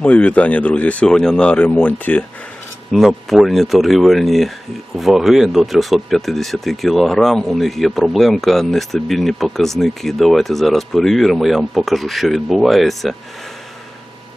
Мої вітання, друзі. Сьогодні на ремонті напольні торгівельні ваги до 350 кг. У них є проблемка, нестабільні показники. Давайте зараз перевіримо, я вам покажу, що відбувається.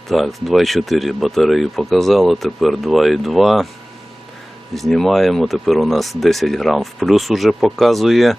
Так, 2,4 батареї показало, тепер 2,2. Знімаємо. Тепер у нас 10 грам в плюс уже показує.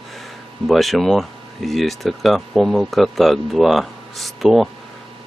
Бачимо, є така помилка. Так, 2,100,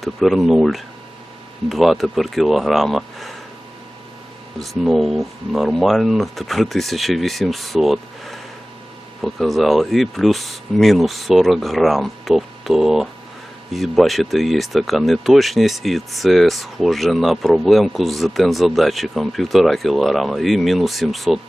тепер 0. 2 тепер кілограма. Знову нормально. Тепер 1800 показало. І плюс мінус 40 грам. Тобто, бачите, є така неточність, і це схоже на проблемку з тензодатчиком 1,5 кілограма і мінус 700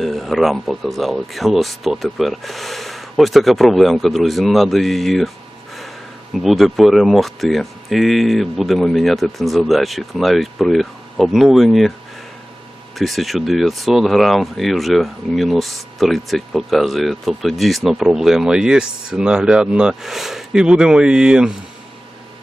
е, грам показало. Кіло 100 тепер. Ось така проблемка, друзі. Треба її буде перемогти. І будемо міняти тензодатчик. Навіть при обнуленні 1900 грам і вже мінус 30 показує. Тобто дійсно проблема є наглядна. І будемо її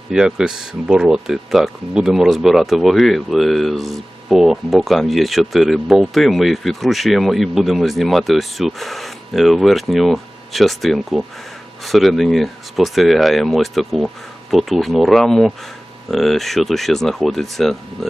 якось бороти. Так, будемо розбирати ваги. Е, По бокам є 4 болти, ми їх відкручуємо і будемо знімати ось цю е, верхню частинку. Всередині спостерігаємо ось таку потужну раму. Е, Що тут ще знаходиться? Е,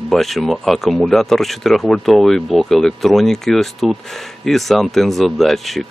Бачимо акумулятор 4-вольтовий, блок електроніки ось тут і сам тензодатчик.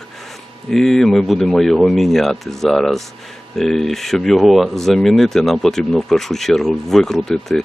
І ми будемо його міняти зараз. Е, Щоб його замінити, нам потрібно в першу чергу викрутити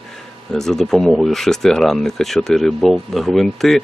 за допомогою шестигранника 4 гвинти,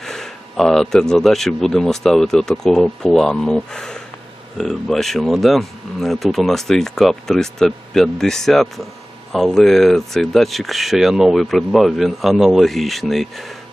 а тензодатчик будемо ставити отакого плану. Е, Бачимо, да? Е, тут у нас стоїть КАП 350, але цей датчик, що я новий придбав, він аналогічний.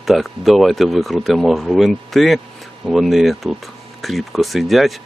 Так, давайте викрутимо гвинти. Вони тут кріпко сидять,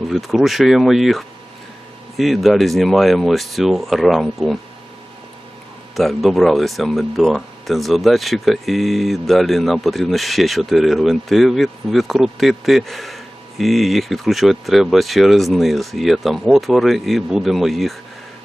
відкручуємо їх і далі знімаємо ось цю рамку. Так, добралися ми до тензодатчика і далі нам потрібно ще 4 гвинти від, відкрутити. І їх відкручувати треба через низ. Є там отвори, і будемо їх,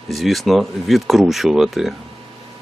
звісно, відкручувати.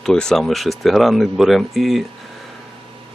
Той самий шестигранник беремо і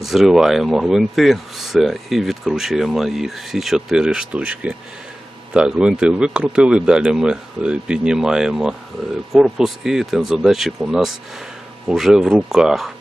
зриваємо гвинти, все, і відкручуємо їх, всі чотири штучки. Так, гвинти викрутили, далі ми е, піднімаємо е, корпус і тензодатчик у нас вже в руках.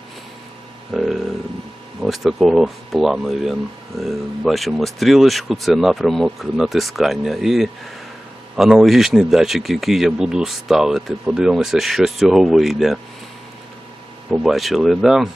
Ось такого плану він. Е, Бачимо стрілочку, це напрямок натискання. І аналогічний датчик, який я буду ставити. Подивимося, що з цього вийде. Побачили, да?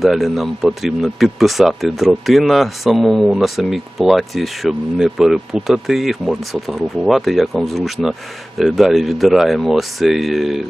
Далі нам потрібно підписати дроти на самому на самій платі, щоб не перепутати їх. Можна сфотографувати, як вам зручно. Е, Далі віддираємо ось цей е,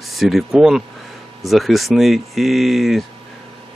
силікон захисний і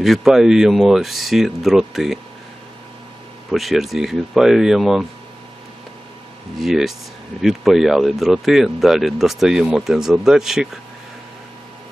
відпаюємо всі дроти. По черзі їх відпаюємо. Єсть. Відпаяли дроти. Далі достаємо тензодатчик.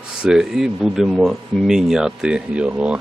Все, і будемо міняти його.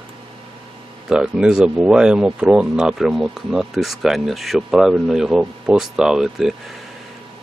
Так, не забуваємо про напрямок натискання, щоб правильно його поставити.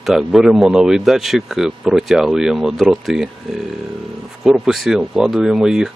Так, беремо новий датчик, протягуємо дроти е, в корпусі, укладуємо їх.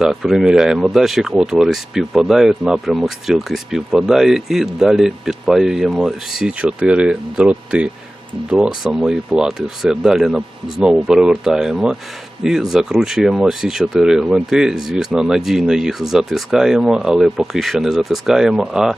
Так, приміряємо датчик, отвори співпадають, напрямок стрілки співпадає і далі підпаюємо всі чотири дроти до самої плати. Все, далі знову перевертаємо і закручуємо всі чотири гвинти. Звісно, надійно їх затискаємо, але поки що не затискаємо, а е,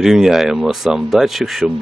рівняємо сам датчик, щоб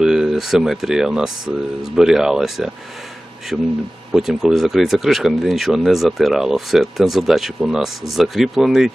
симетрія у нас е, зберігалася щоб потім, коли закриється кришка, ніде нічого не затирало. Все, тензодатчик у нас закріплений,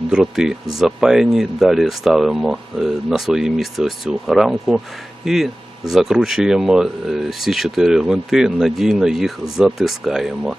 дроти запаяні. Далі ставимо е, на своє місце ось цю рамку і закручуємо е, всі чотири гвинти, надійно їх затискаємо.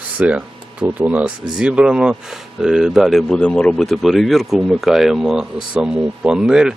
Все. Тут у нас зібрано. Е, Далі будемо робити перевірку, вмикаємо саму панель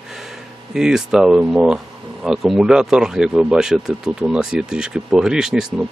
і ставимо акумулятор. Як ви бачите, тут у нас є трішки погрішність, ну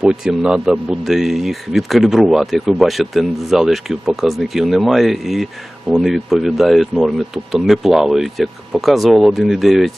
потім треба буде їх відкалібрувати. Як ви бачите, залишків показників немає і вони відповідають нормі, тобто не плавають. Як показувало 1,9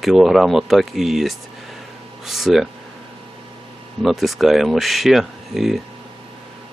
кг, так і є. Все. Натискаємо ще і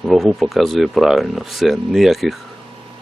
вагу показує правильно. Все, ніяких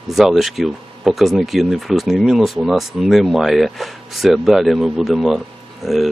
залишків, показників ні плюс, ні мінус у нас немає. Все, далі ми будемо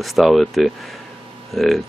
ставити е,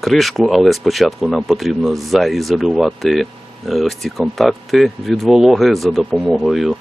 кришку, але спочатку нам потрібно заізолювати е, ось ці контакти від вологи за допомогою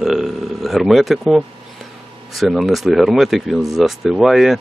е, герметику. Все, нанесли герметик, він застиває.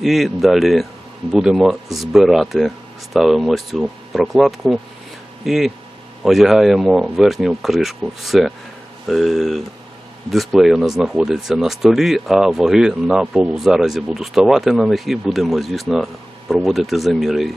І далі будемо збирати. Ставимо ось цю прокладку і одягаємо верхню кришку. Все. Дисплей у нас знаходиться на столі, а ваги на полу. Зараз я буду ставати на них і будемо, звісно, проводити заміри.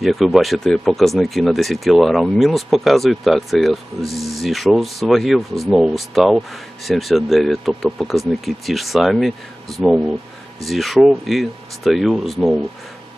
Як ви бачите, показники на 10 кг мінус показують. Так, це я зійшов з вагів, знову став 79, тобто показники ті ж самі, знову зійшов і стаю знову.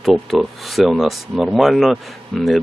Тобто все у нас нормально.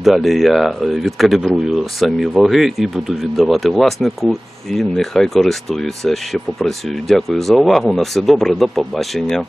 Далі я е, відкалібрую самі ваги і буду віддавати власнику, і нехай користуються, ще попрацюють. Дякую за увагу. На все добре, до побачення.